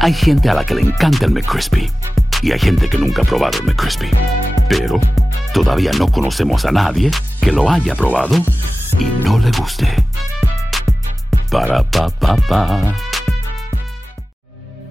Hay gente a la que le encanta el McCrispy y hay gente que nunca ha probado el McCrispy. Pero todavía no conocemos a nadie que lo haya probado y no le guste. Para pa pa pa.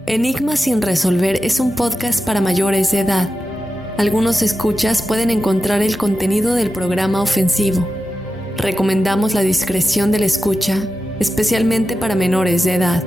Enigma sin resolver es un podcast para mayores de edad. Algunos escuchas pueden encontrar el contenido del programa ofensivo. Recomendamos la discreción de la escucha, especialmente para menores de edad.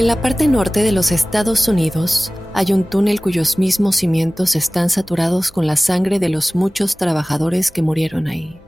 En la parte norte de los Estados Unidos hay un túnel cuyos mismos cimientos están saturados con la sangre de los muchos trabajadores que murieron ahí.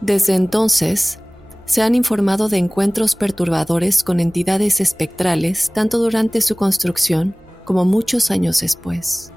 Desde entonces, se han informado de encuentros perturbadores con entidades espectrales tanto durante su construcción como muchos años después.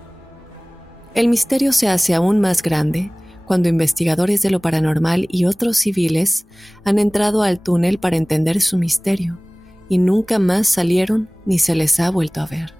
El misterio se hace aún más grande cuando investigadores de lo paranormal y otros civiles han entrado al túnel para entender su misterio y nunca más salieron ni se les ha vuelto a ver.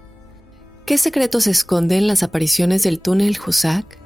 ¿Qué secretos esconden las apariciones del túnel Husak?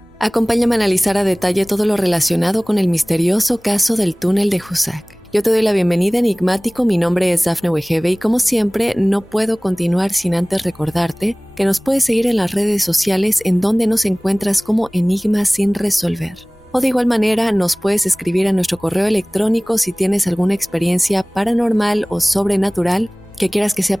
Acompáñame a analizar a detalle todo lo relacionado con el misterioso caso del túnel de Husak. Yo te doy la bienvenida enigmático, mi nombre es Dafne Wegebe y como siempre no puedo continuar sin antes recordarte que nos puedes seguir en las redes sociales en donde nos encuentras como Enigmas sin resolver. O de igual manera nos puedes escribir a nuestro correo electrónico si tienes alguna experiencia paranormal o sobrenatural que quieras que sea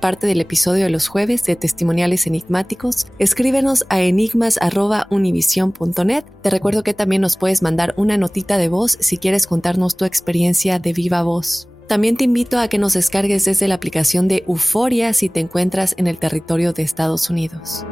parte del episodio de los jueves de testimoniales enigmáticos, escríbenos a enigmas.univision.net. Te recuerdo que también nos puedes mandar una notita de voz si quieres contarnos tu experiencia de viva voz. También te invito a que nos descargues desde la aplicación de Euforia si te encuentras en el territorio de Estados Unidos.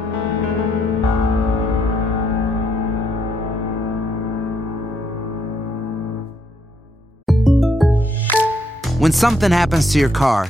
When something happens to your car,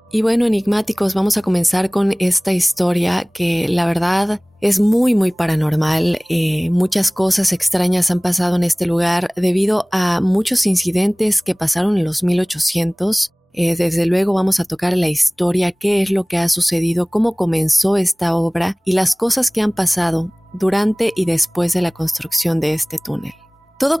Y bueno, enigmáticos, vamos a comenzar con esta historia que la verdad es muy, muy paranormal. Eh, muchas cosas extrañas han pasado en este lugar debido a muchos incidentes que pasaron en los 1800. Eh, desde luego vamos a tocar la historia, qué es lo que ha sucedido, cómo comenzó esta obra y las cosas que han pasado durante y después de la construcción de este túnel. Todo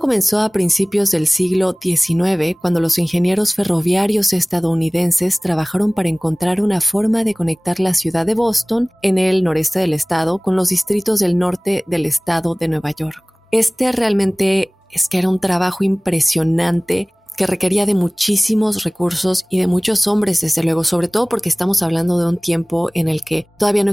comenzó a principios del siglo XIX, cuando los ingenieros ferroviarios estadounidenses trabajaron para encontrar una forma de conectar la ciudad de Boston, en el noreste del estado, con los distritos del norte del estado de Nueva York. Este realmente es que era un trabajo impresionante que requería de muchísimos recursos y de muchos hombres, desde luego, sobre todo porque estamos hablando de un tiempo en el que todavía no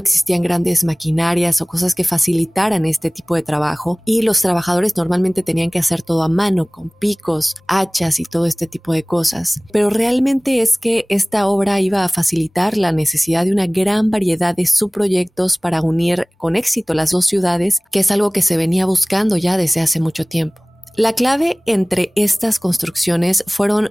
existían grandes maquinarias o cosas que facilitaran este tipo de trabajo y los trabajadores normalmente tenían que hacer todo a mano, con picos, hachas y todo este tipo de cosas. Pero realmente es que esta obra iba a facilitar la necesidad de una gran variedad de subproyectos para unir con éxito las dos ciudades, que es algo que se venía buscando ya desde hace mucho tiempo. La clave entre estas construcciones fueron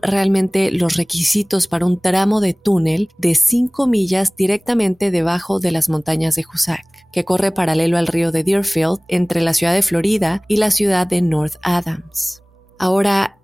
realmente los requisitos para un tramo de túnel de 5 millas directamente debajo de las montañas de Hoosac, que corre paralelo al río de Deerfield entre la ciudad de Florida y la ciudad de North Adams. Ahora,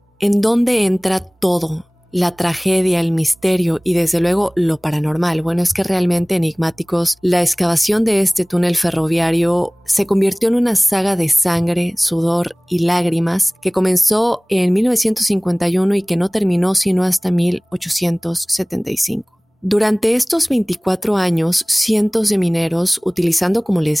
¿en dónde entra todo la tragedia, el misterio y desde luego lo paranormal. Bueno, es que realmente enigmáticos, la excavación de este túnel ferroviario se convirtió en una saga de sangre, sudor y lágrimas que comenzó en 1951 y que no terminó sino hasta 1875. Durante estos 24 años, cientos de mineros, utilizando, como les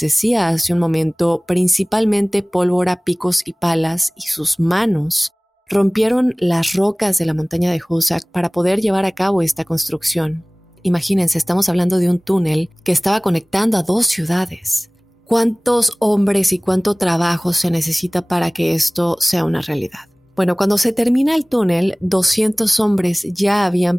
decía hace un momento, principalmente pólvora, picos y palas y sus manos, rompieron las rocas de la montaña de Hoosac para poder llevar a cabo esta construcción. Imagínense, estamos hablando de un túnel que estaba conectando a dos ciudades. ¿Cuántos hombres y cuánto trabajo se necesita para que esto sea una realidad? Bueno, cuando se termina el túnel, 200 hombres ya habían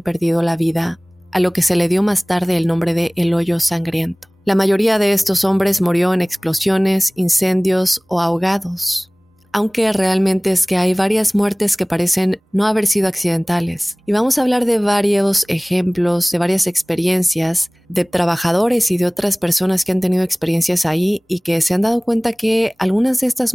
perdido la vida, a lo que se le dio más tarde el nombre de el hoyo sangriento. La mayoría de estos hombres murió en explosiones, incendios o ahogados aunque realmente es que hay varias muertes que parecen no haber sido accidentales. Y vamos a hablar de varios ejemplos, de varias experiencias de trabajadores y de otras personas que han tenido experiencias ahí y que se han dado cuenta que algunas de estas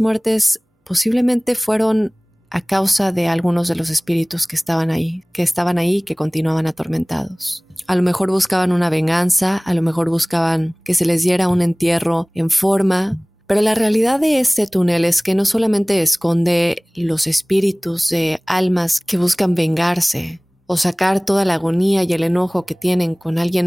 muertes posiblemente fueron a causa de algunos de los espíritus que estaban ahí, que estaban ahí y que continuaban atormentados. A lo mejor buscaban una venganza, a lo mejor buscaban que se les diera un entierro en forma pero la realidad de este túnel es que no solamente esconde los espíritus de almas que buscan vengarse o sacar toda la agonía y el enojo que tienen con alguien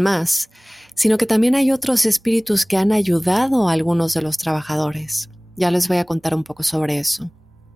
más, sino que también hay otros espíritus que han ayudado a algunos de los trabajadores. Ya les voy a contar un poco sobre eso.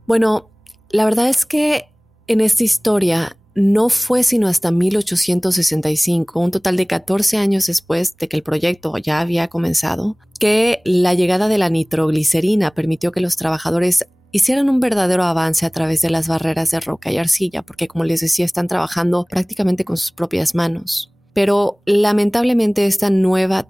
Bueno, la verdad es que en esta historia no fue sino hasta 1865, un total de 14 años después de que el proyecto ya había comenzado, que la llegada de la nitroglicerina permitió que los trabajadores hicieran un verdadero avance a través de las barreras de roca y arcilla, porque como les decía, están trabajando prácticamente con sus propias manos. Pero lamentablemente esta nueva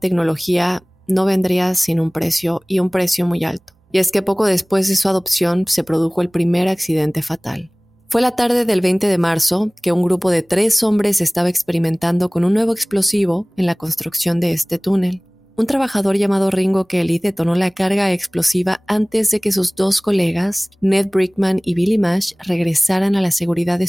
tecnología no vendría sin un precio y un precio muy alto. Y es que poco después de su adopción se produjo el primer accidente fatal. Fue la tarde del 20 de marzo que un grupo de tres hombres estaba experimentando con un nuevo explosivo en la construcción de este túnel. Un trabajador llamado Ringo Kelly detonó la carga explosiva antes de que sus dos colegas, Ned Brickman y Billy Mash, regresaran a la seguridad de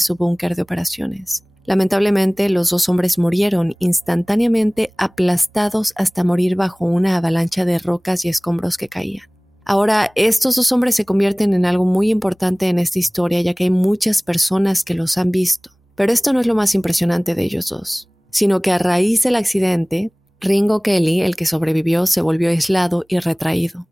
su búnker de operaciones. Lamentablemente, los dos hombres murieron instantáneamente aplastados hasta morir bajo una avalancha de rocas y escombros que caían. Ahora, estos dos hombres se convierten en algo muy importante en esta historia, ya que hay muchas personas que los han visto. Pero esto no es lo más impresionante de ellos dos, sino que a raíz del accidente, Ringo Kelly, el que sobrevivió, se volvió aislado y retraído.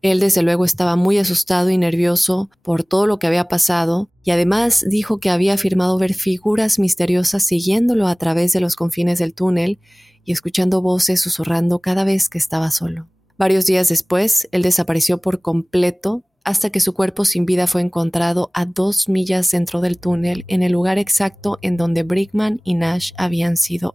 Él desde luego estaba muy asustado y nervioso por todo lo que había pasado y además dijo que había afirmado ver figuras misteriosas siguiéndolo a través de los confines del túnel y escuchando voces susurrando cada vez que estaba solo. Varios días después, él desapareció por completo hasta que su cuerpo sin vida fue encontrado a dos millas dentro del túnel en el lugar exacto en donde Brickman y Nash habían sido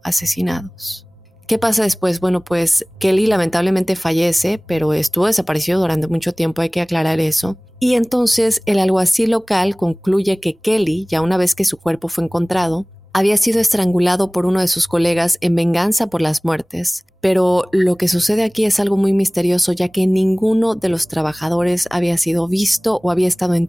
asesinados. ¿Qué pasa después? Bueno, pues Kelly lamentablemente fallece, pero estuvo desaparecido durante mucho tiempo, hay que aclarar eso. Y entonces el alguacil local concluye que Kelly, ya una vez que su cuerpo fue encontrado, había sido estrangulado por uno de sus colegas en venganza por las muertes. Pero lo que sucede aquí es algo muy misterioso ya que ninguno de los trabajadores había sido visto o había estado en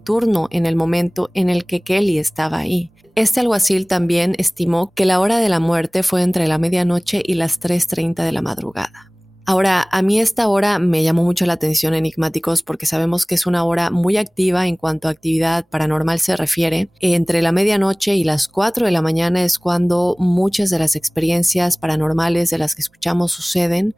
turno en el momento en el que Kelly estaba ahí. Este alguacil también estimó que la hora de la muerte fue entre la medianoche y las 3.30 de la madrugada. Ahora, a mí esta hora me llamó mucho la atención enigmáticos porque sabemos que es una hora muy activa en cuanto a actividad paranormal se refiere. Entre la medianoche y las 4 de la mañana es cuando muchas de las experiencias paranormales de las que escuchamos suceden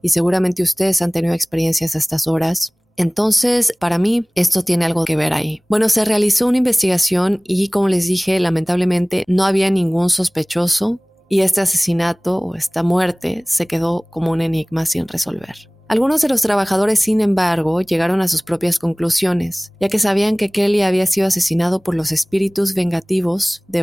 y seguramente ustedes han tenido experiencias a estas horas. Entonces, para mí, esto tiene algo que ver ahí. Bueno, se realizó una investigación y, como les dije, lamentablemente no había ningún sospechoso y este asesinato o esta muerte se quedó como un enigma sin resolver. Algunos de los trabajadores, sin embargo, llegaron a sus propias conclusiones, ya que sabían que Kelly había sido asesinado por los espíritus vengativos de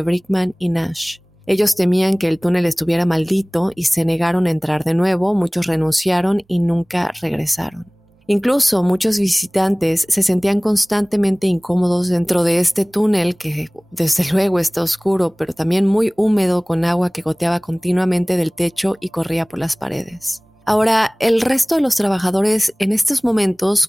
Brickman y Nash. Ellos temían que el túnel estuviera maldito y se negaron a entrar de nuevo, muchos renunciaron y nunca regresaron. Incluso muchos visitantes se sentían constantemente incómodos dentro de este túnel que desde luego está oscuro, pero también muy húmedo con agua que goteaba continuamente del techo y corría por las paredes. Ahora, el resto de los trabajadores en estos momentos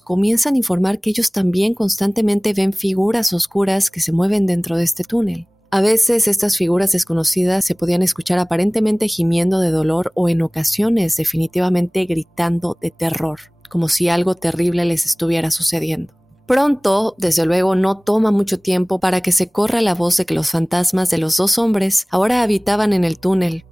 comienzan a informar que ellos también constantemente ven figuras oscuras que se mueven dentro de este túnel. A veces estas figuras desconocidas se podían escuchar aparentemente gimiendo de dolor o en ocasiones definitivamente gritando de terror como si algo terrible les estuviera sucediendo. Pronto, desde luego, no toma mucho tiempo para que se corra la voz de que los fantasmas de los dos hombres ahora habitaban en el túnel,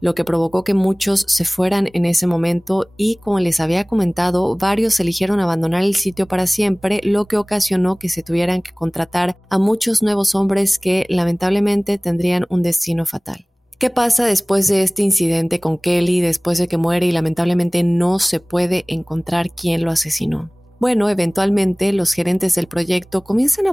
lo que provocó que muchos se fueran en ese momento y, como les había comentado, varios eligieron abandonar el sitio para siempre, lo que ocasionó que se tuvieran que contratar a muchos nuevos hombres que lamentablemente tendrían un destino fatal. ¿Qué pasa después de este incidente con Kelly, después de que muere y lamentablemente no se puede encontrar quién lo asesinó? Bueno, eventualmente los gerentes del proyecto comienzan a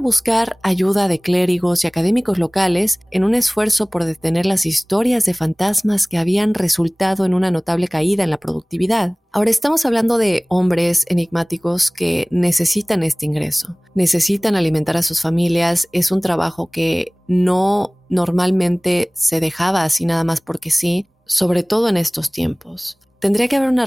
buscar ayuda de clérigos y académicos locales en un esfuerzo por detener las historias de fantasmas que habían resultado en una notable caída en la productividad. Ahora estamos hablando de hombres enigmáticos que necesitan este ingreso, necesitan alimentar a sus familias, es un trabajo que no normalmente se dejaba así nada más porque sí, sobre todo en estos tiempos. Tendría que haber una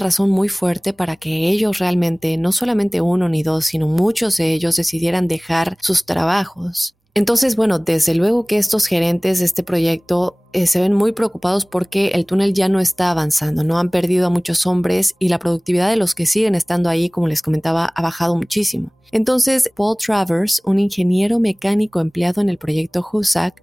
razón muy fuerte para que ellos realmente, no solamente uno ni dos, sino muchos de ellos decidieran dejar sus trabajos. Entonces, bueno, desde luego que estos gerentes de este proyecto eh, se ven muy preocupados porque el túnel ya no está avanzando, no han perdido a muchos hombres y la productividad de los que siguen estando ahí, como les comentaba, ha bajado muchísimo. Entonces, Paul Travers, un ingeniero mecánico empleado en el proyecto Husak,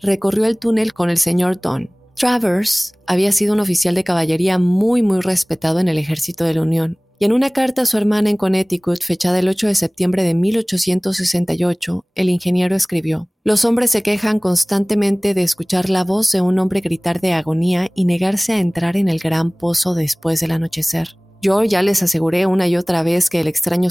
recorrió el túnel con el señor Don, Travers había sido un oficial de caballería muy muy respetado en el ejército de la Unión, y en una carta a su hermana en Connecticut, fechada el 8 de septiembre de 1868, el ingeniero escribió, Los hombres se quejan constantemente de escuchar la voz de un hombre gritar de agonía y negarse a entrar en el gran pozo después del anochecer. Yo ya les aseguré una y otra vez que el extraño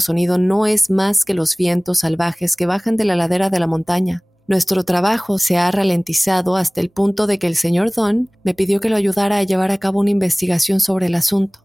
sonido no es más que los vientos salvajes que bajan de la ladera de la montaña. Nuestro trabajo se ha ralentizado hasta el punto de que el señor Don me pidió que lo ayudara a llevar a cabo una investigación sobre el asunto.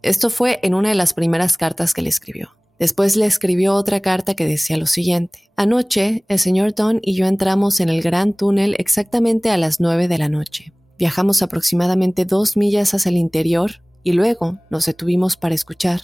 Esto fue en una de las primeras cartas que le escribió. Después le escribió otra carta que decía lo siguiente. Anoche, el señor Don y yo entramos en el gran túnel exactamente a las nueve de la noche. Viajamos aproximadamente dos millas hacia el interior y luego nos detuvimos para escuchar.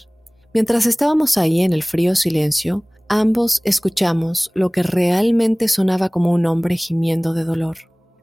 Mientras estábamos ahí en el frío silencio, ambos escuchamos lo que realmente sonaba como un hombre gimiendo de dolor.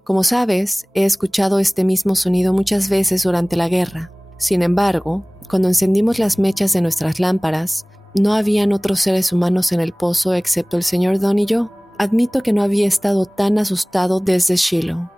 Como sabes, he escuchado este mismo sonido muchas veces durante la guerra. Sin embargo, cuando encendimos las mechas de nuestras lámparas, no habían otros seres humanos en el pozo excepto el señor Don y yo. Admito que no había estado tan asustado desde Shiloh.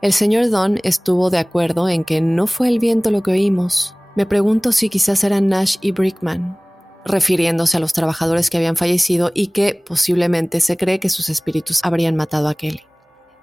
El señor Don estuvo de acuerdo en que no fue el viento lo que oímos. Me pregunto si quizás eran Nash y Brickman refiriéndose a los trabajadores que habían fallecido y que posiblemente se cree que sus espíritus habrían matado a Kelly.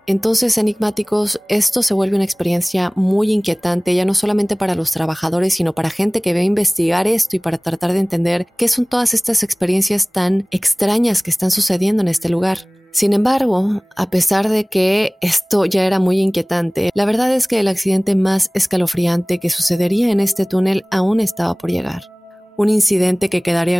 Entonces, enigmáticos, esto se vuelve una experiencia muy inquietante, ya no solamente para los trabajadores, sino para gente que ve investigar esto y para tratar de entender qué son todas estas experiencias tan extrañas que están sucediendo en este lugar. Sin embargo, a pesar de que esto ya era muy inquietante, la verdad es que el accidente más escalofriante que sucedería en este túnel aún estaba por llegar un incidente que quedaría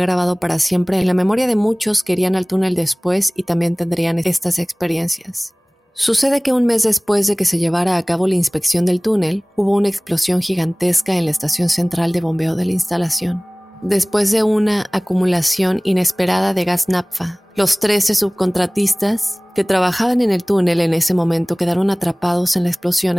grabado para siempre en la memoria de muchos que irían al túnel después y también tendrían estas experiencias. Sucede que un mes después de que se llevara a cabo la inspección del túnel, hubo una explosión gigantesca en la estación central de bombeo de la instalación. Después de una acumulación inesperada de gas napfa, los 13 subcontratistas que trabajaban en el túnel en ese momento quedaron atrapados en la explosión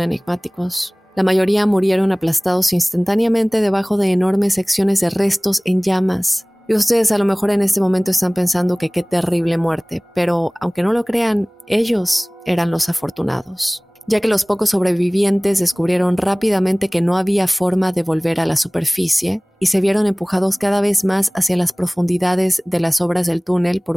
enigmáticos. La mayoría murieron aplastados instantáneamente debajo de enormes secciones de restos en llamas. Y ustedes a lo mejor en este momento están pensando que qué terrible muerte, pero aunque no lo crean, ellos eran los afortunados, ya que los pocos sobrevivientes descubrieron rápidamente que no había forma de volver a la superficie y se vieron empujados cada vez más hacia las profundidades de las obras del túnel por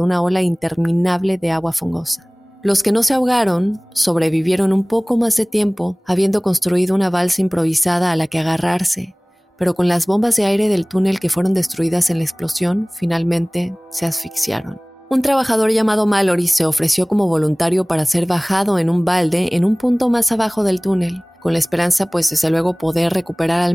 una ola interminable de agua fungosa. Los que no se ahogaron sobrevivieron un poco más de tiempo, habiendo construido una balsa improvisada a la que agarrarse, pero con las bombas de aire del túnel que fueron destruidas en la explosión, finalmente se asfixiaron. Un trabajador llamado Mallory se ofreció como voluntario para ser bajado en un balde en un punto más abajo del túnel, con la esperanza, pues, desde luego poder recuperar al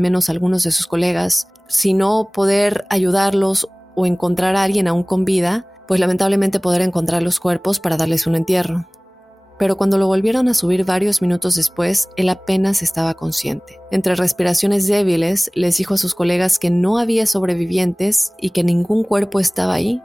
menos algunos de sus colegas, si no poder ayudarlos o encontrar a alguien aún con vida, pues lamentablemente poder encontrar los cuerpos para darles un entierro. Pero cuando lo volvieron a subir varios minutos después, él apenas estaba consciente. Entre respiraciones débiles, les dijo a sus colegas que no había sobrevivientes y que ningún cuerpo estaba ahí.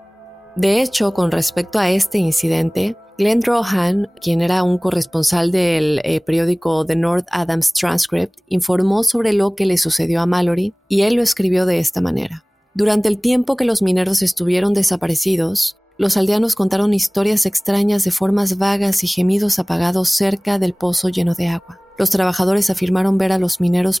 De hecho, con respecto a este incidente, Glenn Rohan, quien era un corresponsal del eh, periódico The North Adams Transcript, informó sobre lo que le sucedió a Mallory y él lo escribió de esta manera. Durante el tiempo que los mineros estuvieron desaparecidos, los aldeanos contaron historias extrañas de formas vagas y gemidos apagados cerca del pozo lleno de agua. Los trabajadores afirmaron ver a los mineros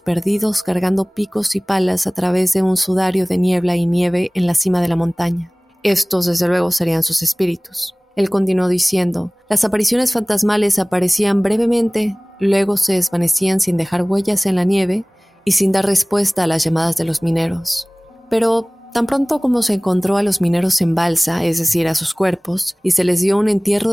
perdidos cargando picos y palas a través de un sudario de niebla y nieve en la cima de la montaña. Estos, desde luego, serían sus espíritus. Él continuó diciendo, las apariciones fantasmales aparecían brevemente, luego se desvanecían sin dejar huellas en la nieve y sin dar respuesta a las llamadas de los mineros. Pero tan pronto como se encontró a los mineros en balsa, es decir, a sus cuerpos, y se les dio un entierro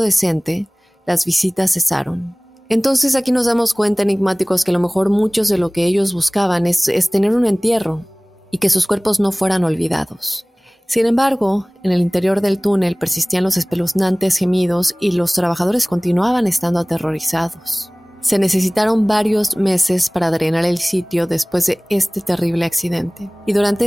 decente, las visitas cesaron. Entonces aquí nos damos cuenta, enigmáticos, que a lo mejor muchos de lo que ellos buscaban es, es tener un entierro y que sus cuerpos no fueran olvidados. Sin embargo, en el interior del túnel persistían los espeluznantes gemidos y los trabajadores continuaban estando aterrorizados. Se necesitaron varios meses para drenar el sitio después de este terrible accidente. Y durante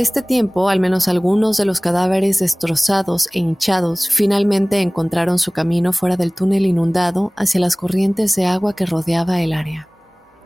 este tiempo, al menos algunos de los cadáveres destrozados e hinchados finalmente encontraron su camino fuera del túnel inundado hacia las corrientes de agua que rodeaba el área.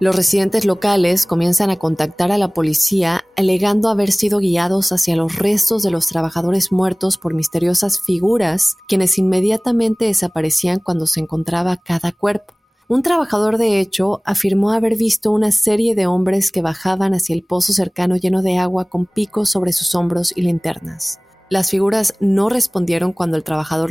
Los residentes locales comienzan a contactar a la policía alegando haber sido guiados hacia los restos de los trabajadores muertos por misteriosas figuras, quienes inmediatamente desaparecían cuando se encontraba cada cuerpo. Un trabajador de hecho afirmó haber visto una serie de hombres que bajaban hacia el pozo cercano lleno de agua con picos sobre sus hombros y linternas. Las figuras no respondieron cuando el trabajador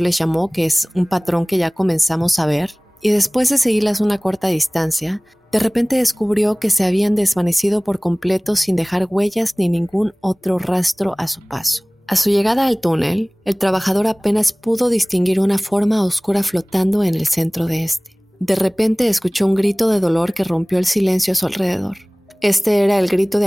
les llamó, que es un patrón que ya comenzamos a ver, y después de seguirlas una corta distancia, de repente descubrió que se habían desvanecido por completo sin dejar huellas ni ningún otro rastro a su paso. A su llegada al túnel, el trabajador apenas pudo distinguir una forma oscura flotando en el centro de este. De repente escuchó un grito de dolor que rompió el silencio a su alrededor. Este era el grito de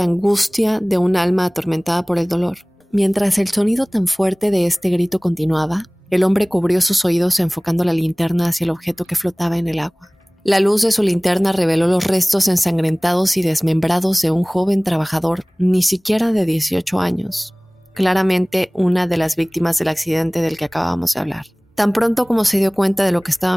angustia de un alma atormentada por el dolor. Mientras el sonido tan fuerte de este grito continuaba, el hombre cubrió sus oídos enfocando la linterna hacia el objeto que flotaba en el agua. La luz de su linterna reveló los restos ensangrentados y desmembrados de un joven trabajador, ni siquiera de 18 años, claramente una de las víctimas del accidente del que acabamos de hablar. Tan pronto como se dio cuenta de lo que estaba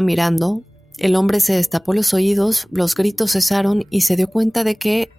mirando, el hombre se destapó los oídos, los gritos cesaron y se dio cuenta de que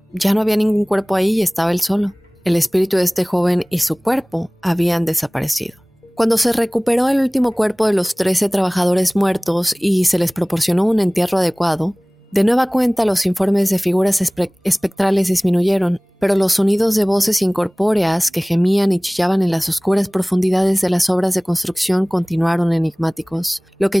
ya no había ningún cuerpo ahí y estaba él solo. El espíritu de este joven y su cuerpo habían desaparecido. Cuando se recuperó el último cuerpo de los 13 trabajadores muertos y se les proporcionó un entierro adecuado, de nueva cuenta los informes de figuras espectrales disminuyeron, pero los sonidos de voces incorpóreas que gemían y chillaban en las oscuras profundidades de las obras de construcción continuaron enigmáticos, lo que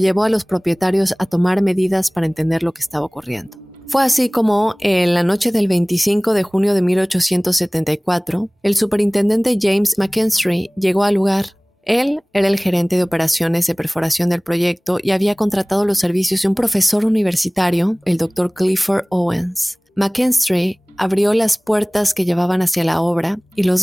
llevó a los propietarios a tomar medidas para entender lo que estaba ocurriendo. Fue así como, en la noche del 25 de junio de 1874, el superintendente James McKinstry llegó al lugar él era el gerente de operaciones de perforación del proyecto y había contratado los servicios de un profesor universitario, el Dr. Clifford Owens. McKinstry abrió las puertas que llevaban hacia la obra y los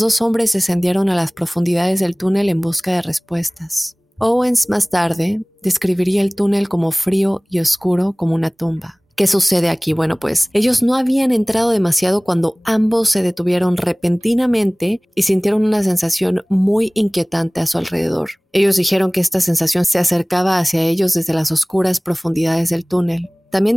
dos hombres descendieron a las profundidades del túnel en busca de respuestas. Owens más tarde describiría el túnel como frío y oscuro como una tumba. ¿Qué sucede aquí? Bueno, pues ellos no habían entrado demasiado cuando ambos se detuvieron repentinamente y sintieron una sensación muy inquietante a su alrededor. Ellos dijeron que esta sensación se acercaba hacia ellos desde las oscuras profundidades del túnel. También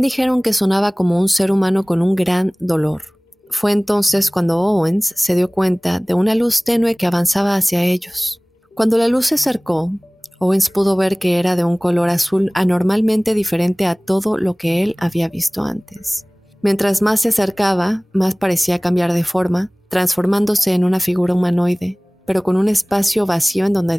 dijeron que sonaba como un ser humano con un gran dolor. Fue entonces cuando Owens se dio cuenta de una luz tenue que avanzaba hacia ellos. Cuando la luz se acercó, Owens pudo ver que era de un color azul anormalmente diferente a todo lo que él había visto antes. Mientras más se acercaba, más parecía cambiar de forma, transformándose en una figura humanoide, pero con un espacio vacío en donde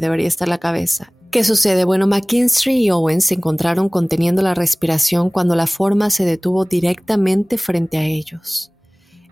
debería estar la cabeza. ¿Qué sucede? Bueno, McKinstry y Owens se encontraron conteniendo la respiración cuando la forma se detuvo directamente frente a ellos.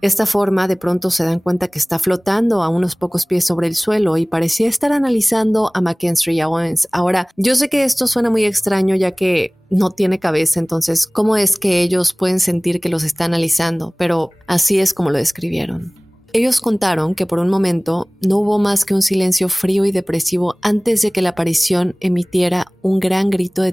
Esta forma de pronto se dan cuenta que está flotando a unos pocos pies sobre el suelo y parecía estar analizando a McKinstry y a Owens. Ahora, yo sé que esto suena muy extraño ya que no tiene cabeza, entonces, ¿cómo es que ellos pueden sentir que los está analizando? Pero así es como lo describieron. Ellos contaron que por un momento no hubo más que un silencio frío y depresivo antes de que la aparición emitiera un gran grito de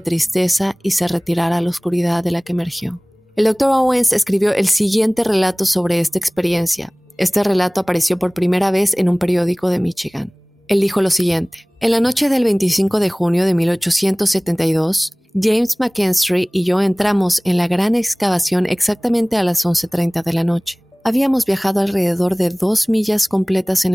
tristeza y se retirara a la oscuridad de la que emergió. El Dr. Owens escribió el siguiente relato sobre esta experiencia. Este relato apareció por primera vez en un periódico de Michigan. Él dijo lo siguiente. En la noche del 25 de junio de 1872, James McKinstry y yo entramos en la gran excavación exactamente a las 11.30 de la noche. Habíamos viajado alrededor de dos millas completas en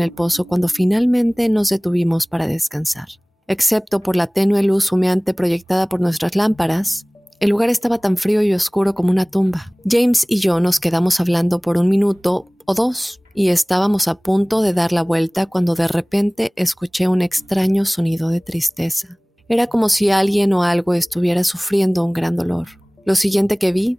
el pozo cuando finalmente nos detuvimos para descansar. Excepto por la tenue luz humeante proyectada por nuestras lámparas, el lugar estaba tan frío y oscuro como una tumba. James y yo nos quedamos hablando por un minuto o dos y estábamos a punto de dar la vuelta cuando de repente escuché un extraño sonido de tristeza. Era como si alguien o algo estuviera sufriendo un gran dolor. Lo siguiente que vi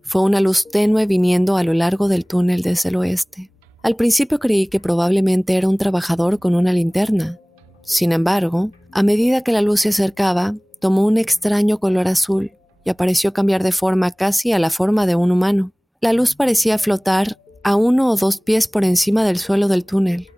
fue una luz tenue viniendo a lo largo del túnel desde el oeste. Al principio creí que probablemente era un trabajador con una linterna. Sin embargo, a medida que la luz se acercaba, tomó un extraño color azul y apareció cambiar de forma casi a la forma de un humano. La luz parecía flotar a uno o dos pies por encima del suelo del túnel.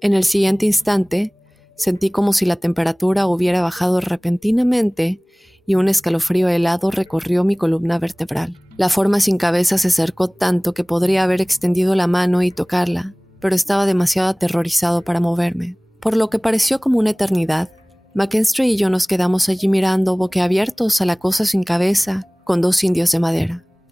En el siguiente instante, sentí como si la temperatura hubiera bajado repentinamente y un escalofrío helado recorrió mi columna vertebral. La forma sin cabeza se acercó tanto que podría haber extendido la mano y tocarla, pero estaba demasiado aterrorizado para moverme. Por lo que pareció como una eternidad, McKinstry y yo nos quedamos allí mirando boquiabiertos a la cosa sin cabeza, con dos indios de madera.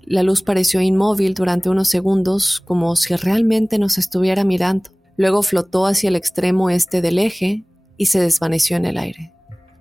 La luz pareció inmóvil durante unos segundos, como si realmente nos estuviera mirando. Luego flotó hacia el extremo este del eje y se desvaneció en el aire.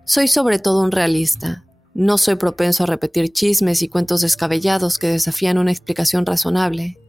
Soy sobre todo un realista. No soy propenso a repetir chismes y cuentos descabellados que desafían una explicación razonable.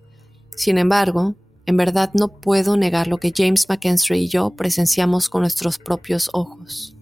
Sin embargo, en verdad no puedo negar lo que James McKinstry y yo presenciamos con nuestros propios ojos.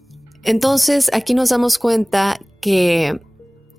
Entonces aquí nos damos cuenta que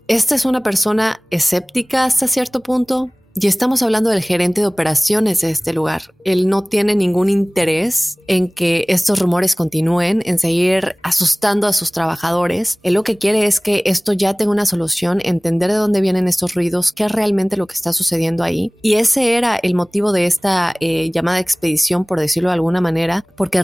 esta es una persona escéptica hasta cierto punto y estamos hablando del gerente de operaciones de este lugar. Él no tiene ningún interés en que estos rumores continúen, en seguir asustando a sus trabajadores. Él lo que quiere es que esto ya tenga una solución, entender de dónde vienen estos ruidos, qué es realmente lo que está sucediendo ahí. Y ese era el motivo de esta eh, llamada expedición, por decirlo de alguna manera, porque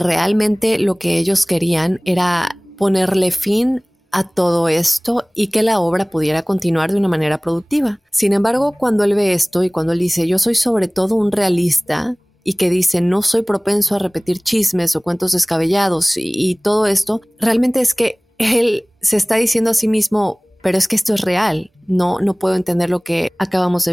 realmente lo que ellos querían era ponerle fin a todo esto y que la obra pudiera continuar de una manera productiva. Sin embargo, cuando él ve esto y cuando él dice yo soy sobre todo un realista y que dice no soy propenso a repetir chismes o cuentos descabellados y, todo esto, realmente es que él se está diciendo a sí mismo pero es que esto es real. No, no puedo entender lo que acabamos de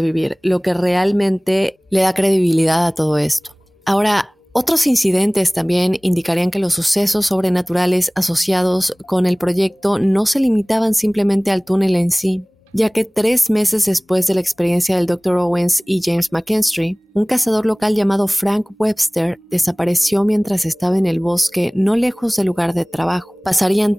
vivir, lo que realmente le da credibilidad a todo esto. Ahora, otros incidentes también indicarían que los sucesos sobrenaturales asociados con el proyecto no se limitaban simplemente al túnel en sí, ya que tres meses después de la experiencia del Dr. Owens y James McKinstry, un cazador local llamado Frank Webster desapareció mientras estaba en el bosque no lejos del lugar de trabajo. Pasarían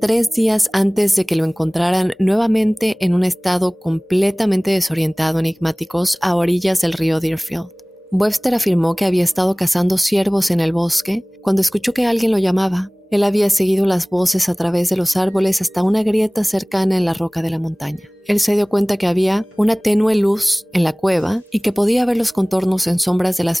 tres días antes de que lo encontraran nuevamente en un estado completamente desorientado enigmáticos a orillas del río Deerfield. Webster afirmó que había estado cazando ciervos en el bosque cuando escuchó que alguien lo llamaba. Él había seguido las voces a través de los árboles hasta una grieta cercana en la roca de la montaña. Él se dio cuenta que había una tenue luz en la cueva y que podía ver los contornos en sombras de las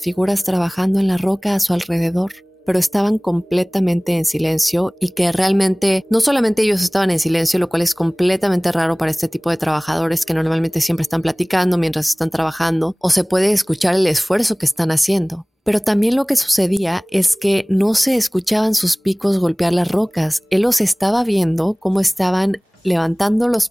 figuras trabajando en la roca a su alrededor. Pero estaban completamente en silencio y que realmente no solamente ellos estaban en silencio, lo cual es completamente raro para este tipo de trabajadores que normalmente siempre están platicando mientras están trabajando o se puede escuchar el esfuerzo que están haciendo. Pero también lo que sucedía es que no se escuchaban sus picos golpear las rocas. Él los estaba viendo cómo estaban levantando los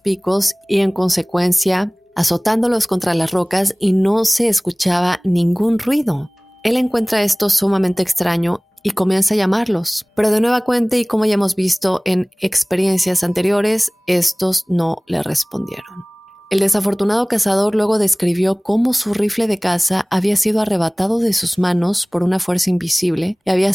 picos y en consecuencia azotándolos contra las rocas y no se escuchaba ningún ruido. Él encuentra esto sumamente extraño y comienza a llamarlos, pero de nueva cuenta y como ya hemos visto en experiencias anteriores, estos no le respondieron. El desafortunado cazador luego describió cómo su rifle de caza había sido arrebatado de sus manos por una fuerza invisible y había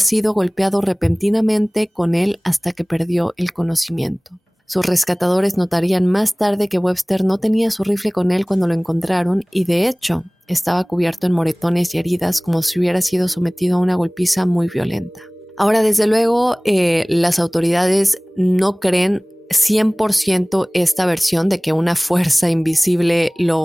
sido golpeado repentinamente con él hasta que perdió el conocimiento. Sus rescatadores notarían más tarde que Webster no tenía su rifle con él cuando lo encontraron y de hecho estaba cubierto en moretones y heridas como si hubiera sido sometido a una golpiza muy violenta. Ahora, desde luego, eh, las autoridades no creen 100% esta versión de que una fuerza invisible lo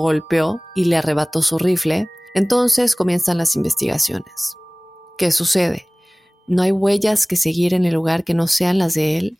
golpeó y le arrebató su rifle. Entonces comienzan las investigaciones. ¿Qué sucede? No hay huellas que seguir en el lugar que no sean las de él.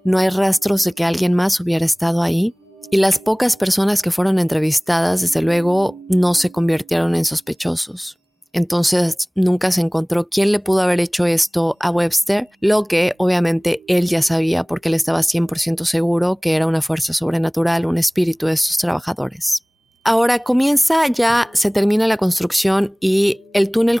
No hay rastros de que alguien más hubiera estado ahí. Y las pocas personas que fueron entrevistadas, desde luego, no se convirtieron en sospechosos. Entonces nunca se encontró quién le pudo haber hecho esto a Webster, lo que obviamente él ya sabía porque él estaba 100% seguro que era una fuerza sobrenatural, un espíritu de estos trabajadores. Ahora comienza ya, se termina la construcción y el túnel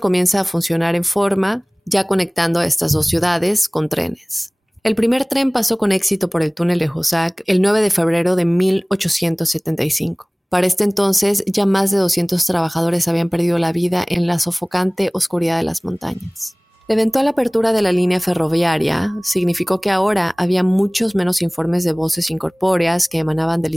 comienza a funcionar en forma, ya conectando a estas dos ciudades con trenes. El primer tren pasó con éxito por el túnel de Hossack el 9 de febrero de 1875. Para este entonces ya más de 200 trabajadores habían perdido la vida en la sofocante oscuridad de las montañas. La eventual apertura de la línea ferroviaria significó que ahora había muchos menos informes de voces incorpóreas que emanaban del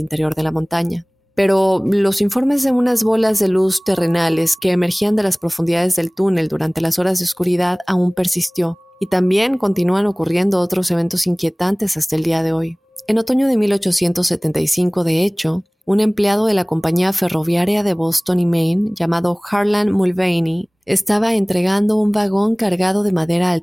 interior de la montaña. Pero los informes de unas bolas de luz terrenales que emergían de las profundidades del túnel durante las horas de oscuridad aún persistió, y también continúan ocurriendo otros eventos inquietantes hasta el día de hoy. En otoño de 1875, de hecho, un empleado de la compañía ferroviaria de Boston y Maine, llamado Harlan Mulvaney, estaba entregando un vagón cargado de madera al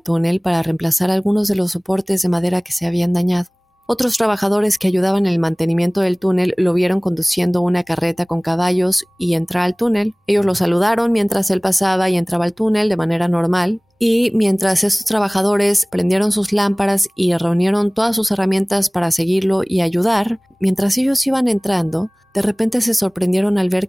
túnel para reemplazar algunos de los soportes de madera que se habían dañado. Otros trabajadores que ayudaban en el mantenimiento del túnel lo vieron conduciendo una carreta con caballos y entrar al túnel. Ellos lo saludaron mientras él pasaba y entraba al túnel de manera normal. Y mientras estos trabajadores prendieron sus lámparas y reunieron todas sus herramientas para seguirlo y ayudar, mientras ellos iban entrando, de repente se sorprendieron al ver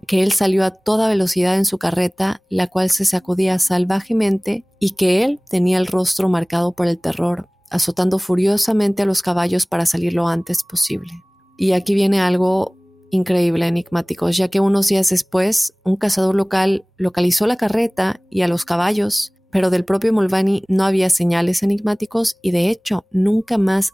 que él salió a toda velocidad en su carreta, la cual se sacudía salvajemente, y que él tenía el rostro marcado por el terror, azotando furiosamente a los caballos para salir lo antes posible. Y aquí viene algo increíble, enigmático, ya que unos días después, un cazador local localizó la carreta y a los caballos, pero del propio Mulvaney no había señales enigmáticos y de hecho nunca más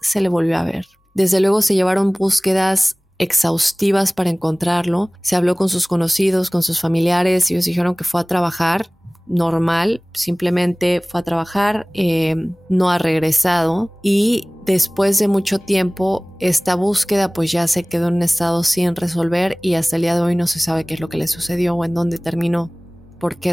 se le volvió a ver. Desde luego se llevaron búsquedas exhaustivas para encontrarlo. Se habló con sus conocidos, con sus familiares, y ellos dijeron que fue a trabajar normal, simplemente fue a trabajar, eh, no ha regresado y después de mucho tiempo esta búsqueda pues ya se quedó en un estado sin resolver y hasta el día de hoy no se sabe qué es lo que le sucedió o en dónde terminó, por qué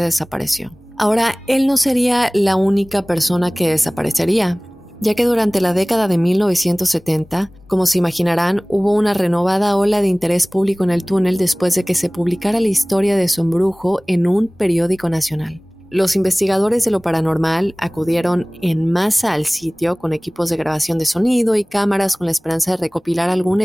desapareció. Ahora, él no sería la única persona que desaparecería ya que durante la década de 1970, como se imaginarán, hubo una renovada ola de interés público en el túnel después de que se publicara la historia de su embrujo en un periódico nacional. Los investigadores de lo paranormal acudieron en masa al sitio con equipos de grabación de sonido y cámaras con la esperanza de recopilar alguna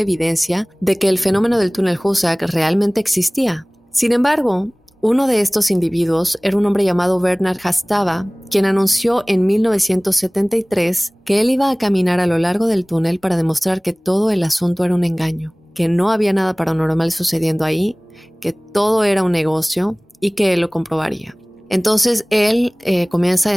evidencia de que el fenómeno del túnel Hussack realmente existía. Sin embargo, uno de estos individuos era un hombre llamado Bernard Hastava, quien anunció en 1973 que él iba a caminar a lo largo del túnel para demostrar que todo el asunto era un engaño, que no había nada paranormal sucediendo ahí, que todo era un negocio y que él lo comprobaría. Entonces él eh, comienza a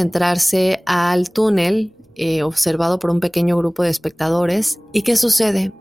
entrarse al túnel, eh, observado por un pequeño grupo de espectadores. ¿Y qué sucede?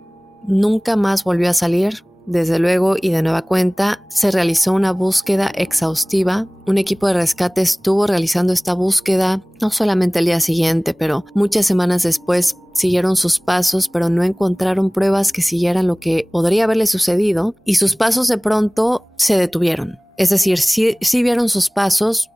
Nunca más volvió a salir, desde luego, y de nueva cuenta, se realizó una búsqueda exhaustiva. Un equipo de rescate estuvo realizando esta búsqueda no solamente el día siguiente, pero muchas semanas después siguieron sus pasos, pero no encontraron pruebas que siguieran lo que podría haberle sucedido y sus pasos de pronto se detuvieron. Es decir, sí, vieron sus pasos,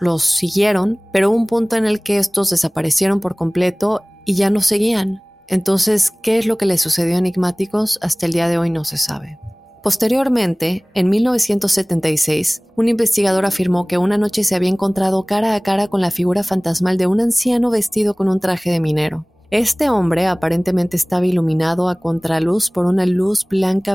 los siguieron, pero un punto en el que estos desaparecieron por completo y ya no seguían. Entonces, ¿qué es lo que le sucedió a Enigmáticos? Hasta el día de hoy no se sabe. Posteriormente, en 1976, un investigador afirmó que una noche se había encontrado cara a cara con la figura fantasmal de un anciano vestido con un traje de minero. Este hombre aparentemente estaba iluminado a contraluz por una luz blanca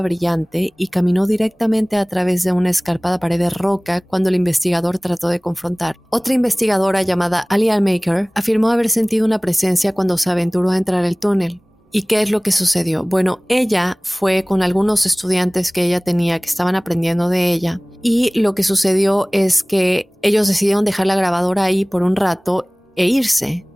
brillante y caminó directamente a través de una escarpada pared de roca cuando el investigador trató de confrontar. Otra investigadora llamada Alia Maker afirmó haber sentido una presencia cuando se aventuró a entrar al túnel. ¿Y qué es lo que sucedió? Bueno, ella fue con algunos estudiantes que ella tenía que estaban aprendiendo de ella y lo que sucedió es que ellos decidieron dejar la grabadora ahí por un rato e irse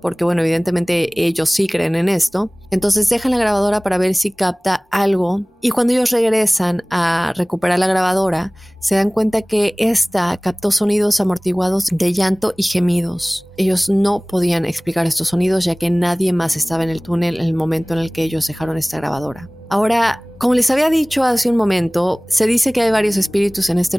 porque bueno, evidentemente ellos sí creen en esto. Entonces dejan la grabadora para ver si capta algo y cuando ellos regresan a recuperar la grabadora, se dan cuenta que esta captó sonidos amortiguados de llanto y gemidos. Ellos no podían explicar estos sonidos ya que nadie más estaba en el túnel en el momento en el que ellos dejaron esta grabadora. Ahora, como les había dicho hace un momento, se dice que hay varios espíritus en este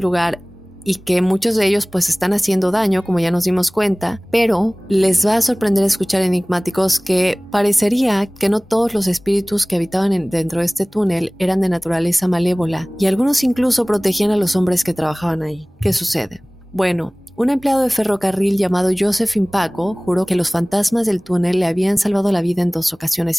lugar y que muchos de ellos pues están haciendo daño, como ya nos dimos cuenta, pero les va a sorprender escuchar enigmáticos que parecería que no todos los espíritus que habitaban dentro de este túnel eran de naturaleza malévola y algunos incluso protegían a los hombres que trabajaban ahí. ¿Qué sucede? Bueno, un empleado de ferrocarril llamado Joseph Impaco juró que los fantasmas del túnel le habían salvado la vida en dos ocasiones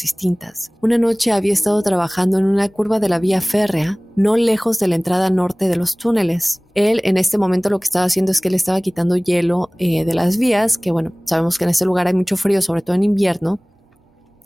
distintas. Una noche había estado trabajando en una curva de la vía férrea, no lejos de la entrada norte de los túneles. Él en este momento lo que estaba haciendo es que le estaba quitando hielo eh, de las vías, que bueno, sabemos que en este lugar hay mucho frío, sobre todo en invierno.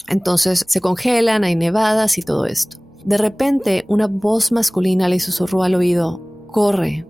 Entonces se congelan, hay nevadas y todo esto. De repente, una voz masculina le susurró al oído, corre,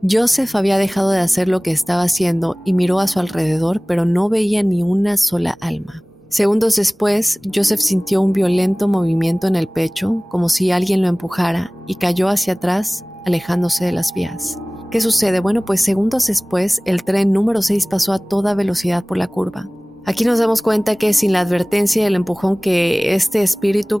Joseph había dejado de hacer lo que estaba haciendo y miró a su alrededor, pero no veía ni una sola alma. Segundos después, Joseph sintió un violento movimiento en el pecho, como si alguien lo empujara, y cayó hacia atrás, alejándose de las vías. ¿Qué sucede? Bueno, pues segundos después, el tren número 6 pasó a toda velocidad por la curva. Aquí nos damos cuenta que sin la advertencia y el empujón que este espíritu,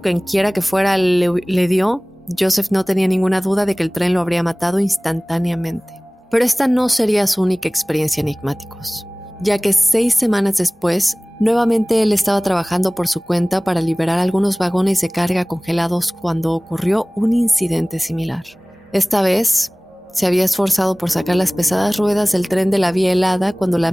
quien quiera que fuera, le, le dio, Joseph no tenía ninguna duda de que el tren lo habría matado instantáneamente. Pero esta no sería su única experiencia enigmáticos, ya que seis semanas después, nuevamente él estaba trabajando por su cuenta para liberar algunos vagones de carga congelados cuando ocurrió un incidente similar. Esta vez, se había esforzado por sacar las pesadas ruedas del tren de la vía helada cuando la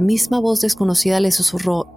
misma voz desconocida le susurró,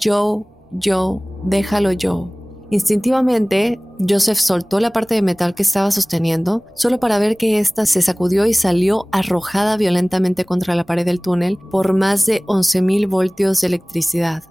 Joe, Joe, déjalo Joe. Instintivamente, Joseph soltó la parte de metal que estaba sosteniendo, solo para ver que ésta se sacudió y salió arrojada violentamente contra la pared del túnel por más de 11.000 voltios de electricidad.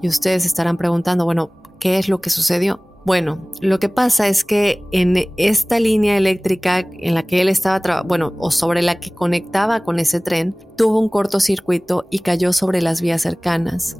Y ustedes estarán preguntando, bueno, ¿qué es lo que sucedió? Bueno, lo que pasa es que en esta línea eléctrica en la que él estaba, bueno, o sobre la que conectaba con ese tren, tuvo un cortocircuito y cayó sobre las vías cercanas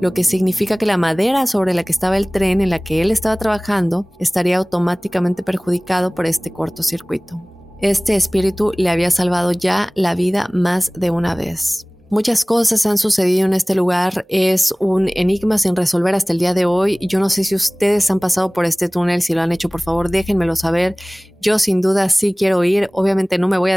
lo que significa que la madera sobre la que estaba el tren en la que él estaba trabajando estaría automáticamente perjudicado por este cortocircuito. Este espíritu le había salvado ya la vida más de una vez. Muchas cosas han sucedido en este lugar, es un enigma sin resolver hasta el día de hoy. Yo no sé si ustedes han pasado por este túnel, si lo han hecho, por favor, déjenmelo saber. Yo sin duda sí quiero ir, obviamente no me voy a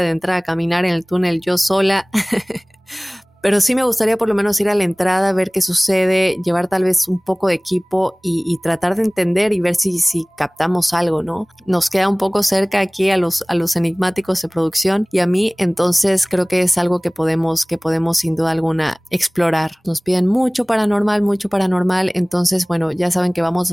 adentrar a caminar en el túnel yo sola, pero sí me gustaría por lo menos ir a la entrada, ver qué sucede, llevar tal vez un poco de equipo y, tratar de entender y ver si, si captamos algo, ¿no? Nos queda un poco cerca aquí a los, enigmáticos de producción y a mí, entonces creo que es algo que podemos, que podemos sin duda alguna explorar. Nos piden mucho paranormal, mucho paranormal, entonces bueno, ya saben que vamos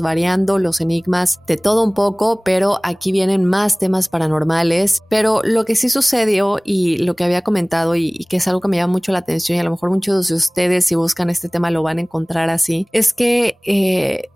variando los enigmas de todo un poco, pero aquí vienen más temas paranormales, pero lo que sí sucedió y lo que había comentado y, y que es algo que me llama mucho la atención a lo mejor muchos de ustedes si buscan este tema lo van a encontrar así, es que eh,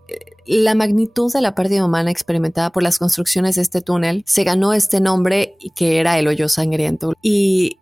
la magnitud de la pérdida humana experimentada por las construcciones de este túnel se ganó este nombre que era el hoyo sangriento. Y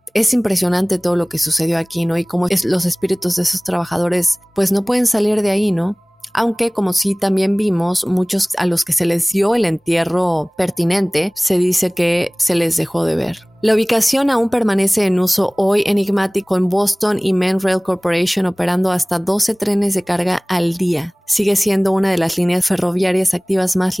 es impresionante todo lo que sucedió aquí, ¿no? Y cómo los espíritus de esos trabajadores pues no pueden salir de ahí, ¿no? aunque como sí también vimos, muchos a los que se les dio el entierro pertinente, se dice que se les dejó de ver. La ubicación aún permanece en uso hoy enigmático en Boston y Main Rail Corporation operando hasta 12 trenes de carga al día. Sigue siendo una de las líneas ferroviarias activas más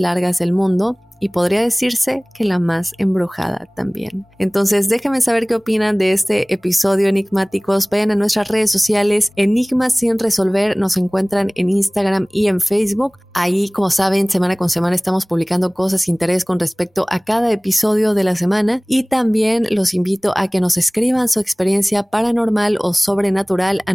largas del mundo y podría decirse que la más embrujada también. Entonces déjenme saber qué opinan de este episodio enigmáticos. Vayan a nuestras redes sociales, Enigmas sin resolver, nos encuentran en Instagram y en Facebook. Ahí, como saben, semana con semana estamos publicando cosas de interés con respecto a cada episodio de la semana y también los invito a que nos escriban su experiencia paranormal o sobrenatural a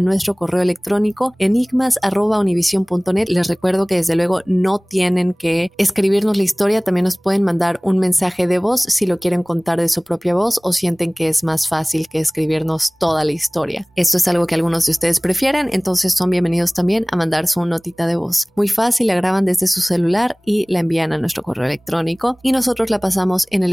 nuestro correo electrónico enigmas.univision.net. Les recuerdo que desde luego no tienen que escribirnos la historia, también nos pueden mandar un mensaje de voz si lo quieren contar de su propia voz o sienten que es más fácil que escribirnos toda la historia. Esto es algo que algunos de ustedes prefieren, entonces son bienvenidos también a mandar su notita de voz. Muy fácil, la graban desde su celular y la envían a nuestro correo electrónico y nosotros la pasamos en el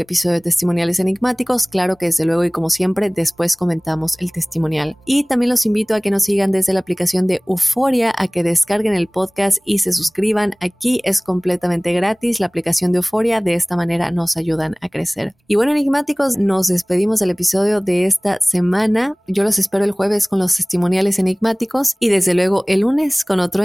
episodio de testimoniales enigmáticos. Claro que desde luego y como siempre después comentamos el testimonial. Y también los invito a que nos sigan desde la aplicación de Euforia, a que descarguen el podcast y se suscriban. Aquí es completamente gratis la aplicación de Euforia, de esta manera nos ayudan a crecer. Y bueno, enigmáticos, nos despedimos del episodio de esta semana. Yo los espero el jueves con los testimoniales enigmáticos y desde luego el lunes con otro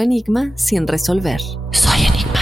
enigma sin resolver. Soy enigmático.